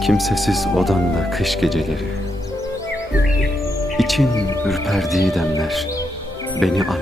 Kimsesiz odanda kış geceleri. İçin ürperdiği demler Beni an.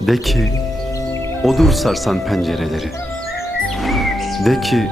De ki Odur sarsan pencereleri. De ki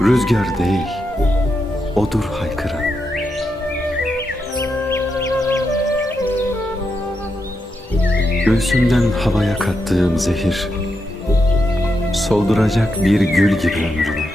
Rüzgar değil Odur haykıran. Göğsümden havaya kattığım zehir Solduracak bir gül gibi ömrümü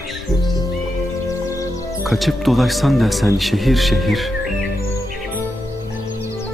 Kaçıp dolaşsan da sen şehir şehir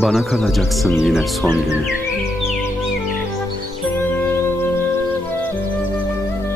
Bana kalacaksın yine son günü.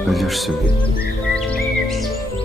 Ölürsün.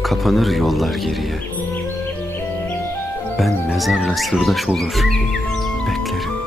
Kapanır yollar geriye. Ben mezarla sırdaş olur Beklerim.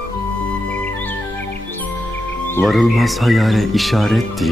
Varılmaz hayale işaret diye